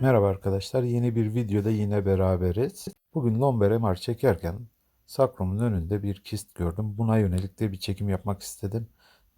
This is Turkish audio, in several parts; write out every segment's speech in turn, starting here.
Merhaba arkadaşlar, yeni bir videoda yine beraberiz. Bugün lomber MR çekerken sakromun önünde bir kist gördüm. Buna yönelik de bir çekim yapmak istedim.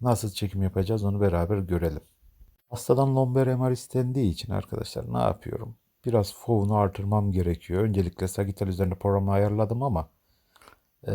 Nasıl çekim yapacağız onu beraber görelim. Hastadan lomber MR istendiği için arkadaşlar ne yapıyorum? Biraz FOV'unu artırmam gerekiyor. Öncelikle Sagital üzerinde programı ayarladım ama e,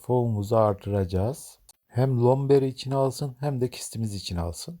FOV'umuzu artıracağız. Hem lomberi içine alsın hem de kistimiz içine alsın.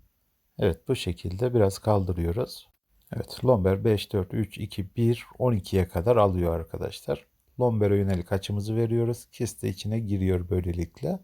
Evet bu şekilde biraz kaldırıyoruz. Evet lomber 5, 4, 3, 2, 1, 12'ye kadar alıyor arkadaşlar. Lombere yönelik açımızı veriyoruz. Kist de içine giriyor böylelikle.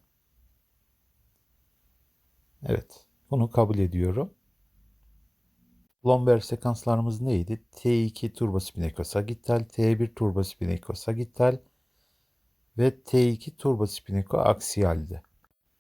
Evet bunu kabul ediyorum. Lomber sekanslarımız neydi? T2 turbospineko-sagittal, T1 turbospineko-sagittal ve T2 turbospineko-aksiyaldi.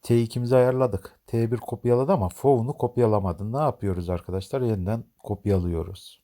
T2'mizi ayarladık. T1 kopyaladı ama FOV'unu kopyalamadı. Ne yapıyoruz arkadaşlar? Yeniden kopyalıyoruz.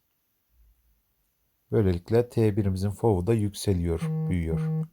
Böylelikle T1'imizin FOV'u da yükseliyor, büyüyor.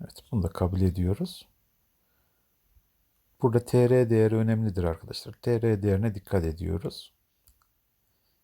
Evet, bunu da kabul ediyoruz. Burada TR değeri önemlidir arkadaşlar. TR değerine dikkat ediyoruz.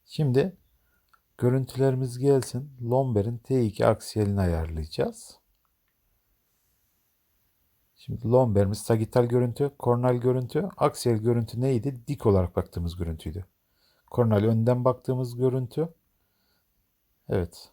Şimdi görüntülerimiz gelsin. Lomber'in T2 aksiyelini ayarlayacağız. Şimdi lomberimiz sagittal görüntü, kornal görüntü, aksiyel görüntü neydi? Dik olarak baktığımız görüntüydü. Kornal önden baktığımız görüntü. Evet.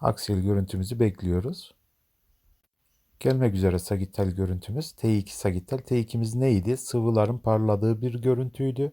Aksiyel görüntümüzü bekliyoruz. Gelmek üzere sagittal görüntümüz. T2 sagittal. T2'miz neydi? Sıvıların parladığı bir görüntüydü.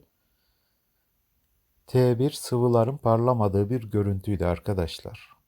T1 sıvıların parlamadığı bir görüntüydü arkadaşlar.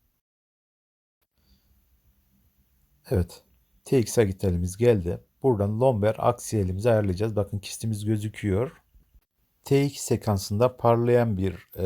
Evet. TX sagittalimiz geldi. Buradan lomber aksiyelimizi ayarlayacağız. Bakın kistimiz gözüküyor. TX sekansında parlayan bir e,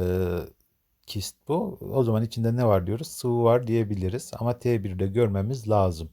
kist bu. O zaman içinde ne var diyoruz? Sıvı var diyebiliriz. Ama T1'de görmemiz lazım.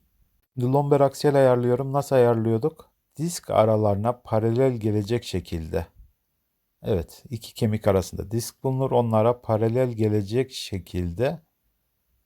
Şimdi lomber aksiyel ayarlıyorum. Nasıl ayarlıyorduk? Disk aralarına paralel gelecek şekilde. Evet, iki kemik arasında disk bulunur. Onlara paralel gelecek şekilde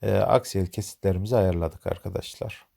e, aksiyel kesitlerimizi ayarladık arkadaşlar.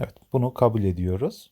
Evet, bunu kabul ediyoruz.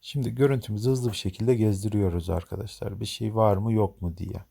Şimdi görüntümüzü hızlı bir şekilde gezdiriyoruz arkadaşlar. Bir şey var mı yok mu diye.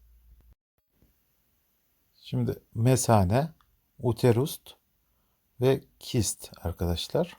Şimdi mesane, uterust ve kist arkadaşlar.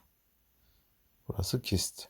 Burası kist.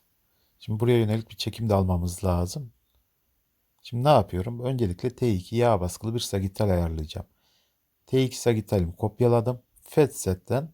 Şimdi buraya yönelik bir çekim de almamız lazım. Şimdi ne yapıyorum? Öncelikle T2 yağ baskılı bir sagittal ayarlayacağım. T2 sagittalimi kopyaladım. Fetset'ten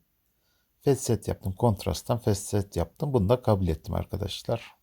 Fetset yaptım. Kontrasttan Fetset yaptım. Bunu da kabul ettim arkadaşlar.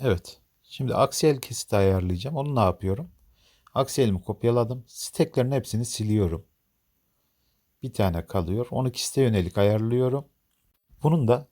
Evet. Şimdi aksiyel kesiti ayarlayacağım. Onu ne yapıyorum? Aksiyelimi kopyaladım. Steklerin hepsini siliyorum. Bir tane kalıyor. Onu kiste yönelik ayarlıyorum. Bunun da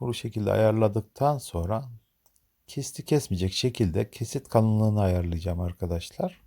bu şekilde ayarladıktan sonra kesti kesmeyecek şekilde kesit kalınlığını ayarlayacağım arkadaşlar.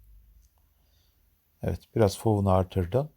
Evet biraz fovunu artırdım.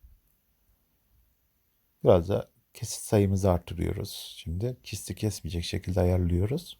Biraz da kesit sayımızı artırıyoruz. Şimdi kisti kesmeyecek şekilde ayarlıyoruz.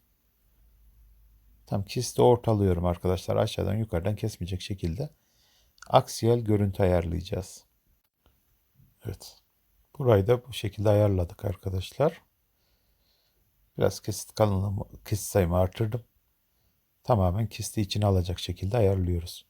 Tam kisti ortalıyorum arkadaşlar. Aşağıdan yukarıdan kesmeyecek şekilde aksiyel görüntü ayarlayacağız. Evet. Burayı da bu şekilde ayarladık arkadaşlar. Biraz kesit kalınlığımı, kesit sayımı artırdım. Tamamen kisti içine alacak şekilde ayarlıyoruz.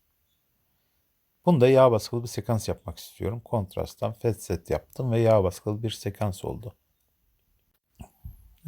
Bunda yağ baskılı bir sekans yapmak istiyorum. Kontrasttan fed set yaptım ve yağ baskılı bir sekans oldu.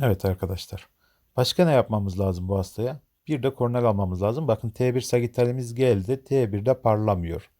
Evet arkadaşlar. Başka ne yapmamız lazım bu hastaya? Bir de kornel almamız lazım. Bakın T1 sagittalimiz geldi. T1'de parlamıyor.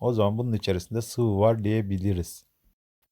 O zaman bunun içerisinde sıvı var diyebiliriz.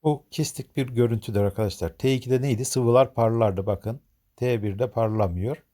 Bu kistik bir görüntüdür arkadaşlar. T2'de neydi? Sıvılar parlardı bakın. T1'de parlamıyor.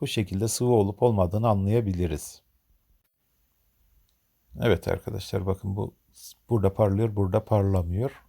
Bu şekilde sıvı olup olmadığını anlayabiliriz. Evet arkadaşlar bakın bu burada parlıyor, burada parlamıyor.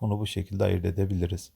Bunu bu şekilde ayırt edebiliriz.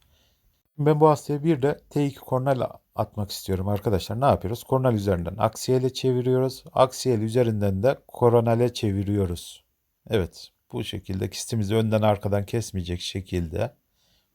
Ben bu hastaya bir de T2 kornel atmak istiyorum arkadaşlar. Ne yapıyoruz? Kornel üzerinden aksiyele çeviriyoruz. Aksiyel üzerinden de koronale çeviriyoruz. Evet bu şekilde kistimizi önden arkadan kesmeyecek şekilde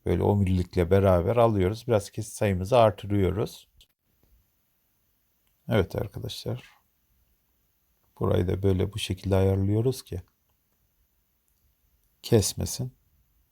böyle omurilikle beraber alıyoruz. Biraz kesit sayımızı artırıyoruz. Evet arkadaşlar. Burayı da böyle bu şekilde ayarlıyoruz ki kesmesin.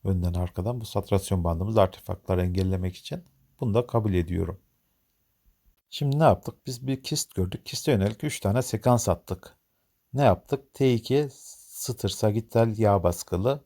Önden arkadan bu saturasyon bandımız artefaktları engellemek için. Bunu da kabul ediyorum. Şimdi ne yaptık? Biz bir kist gördük. Kiste yönelik 3 tane sekans attık. Ne yaptık? T2 stır sagittal yağ baskılı,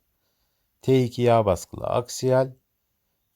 T2 yağ baskılı aksiyal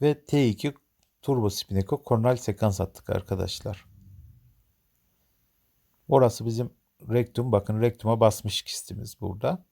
ve T2 turbo spineko kornal sekans attık arkadaşlar. Orası bizim rektum. Bakın rektuma basmış kistimiz burada.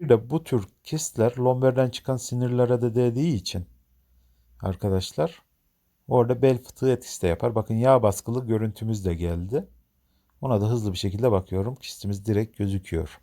Bir de bu tür kistler lomberden çıkan sinirlere de değdiği için arkadaşlar orada bel fıtığı etkisi de yapar. Bakın yağ baskılı görüntümüz de geldi. Ona da hızlı bir şekilde bakıyorum. Kistimiz direkt gözüküyor.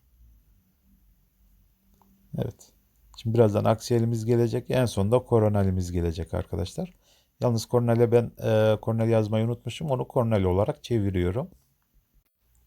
Evet. Şimdi birazdan aksiyelimiz gelecek. En sonunda koronalimiz gelecek arkadaşlar. Yalnız koronale ben e, koronel yazmayı unutmuşum. Onu koronel olarak çeviriyorum.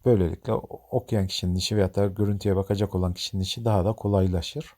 Böylelikle okuyan kişinin işi veya da görüntüye bakacak olan kişinin işi daha da kolaylaşır.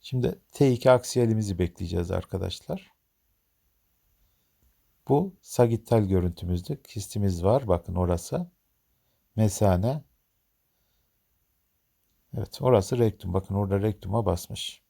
Şimdi T2 aksiyelimizi bekleyeceğiz arkadaşlar. Bu sagittal görüntümüzdü. Kistimiz var. Bakın orası. Mesane. Evet orası rektum. Bakın orada rektuma basmış.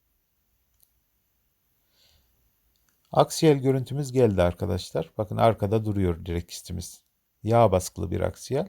Aksiyel görüntümüz geldi arkadaşlar. Bakın arkada duruyor direkt kistimiz. Yağ baskılı bir aksiyel.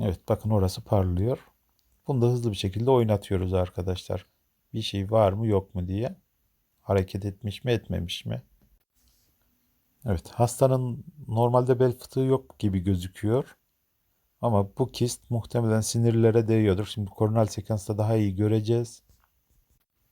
Evet bakın orası parlıyor. Bunu da hızlı bir şekilde oynatıyoruz arkadaşlar. Bir şey var mı yok mu diye. Hareket etmiş mi etmemiş mi? Evet hastanın normalde bel fıtığı yok gibi gözüküyor. Ama bu kist muhtemelen sinirlere değiyordur. Şimdi koronal sekansta daha iyi göreceğiz.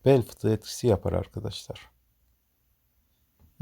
Bel fıtığı etkisi yapar arkadaşlar.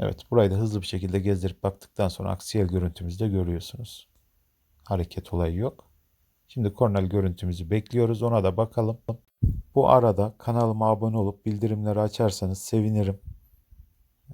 Evet burayı da hızlı bir şekilde gezdirip baktıktan sonra aksiyel görüntümüzde görüyorsunuz. Hareket olayı yok. Şimdi koronal görüntümüzü bekliyoruz. Ona da bakalım. Bu arada kanalıma abone olup bildirimleri açarsanız sevinirim.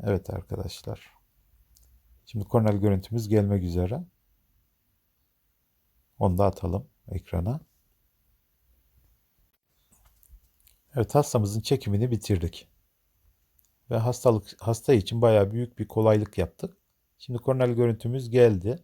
Evet arkadaşlar. Şimdi koronal görüntümüz gelmek üzere. Onu da atalım ekrana. Evet hastamızın çekimini bitirdik. Ve hastalık hasta için bayağı büyük bir kolaylık yaptık. Şimdi koronal görüntümüz geldi.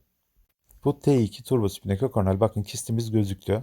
Bu T2 turbospineko koronal. Bakın kistimiz gözüküyor.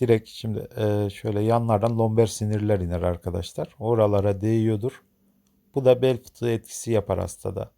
Direkt şimdi e, şöyle yanlardan lomber sinirler iner arkadaşlar. Oralara değiyordur. Bu da bel fıtığı etkisi yapar hastada.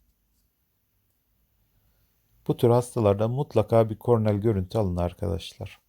Bu tür hastalarda mutlaka bir kornel görüntü alın arkadaşlar.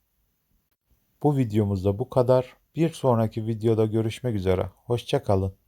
Bu videomuzda bu kadar. Bir sonraki videoda görüşmek üzere. Hoşçakalın.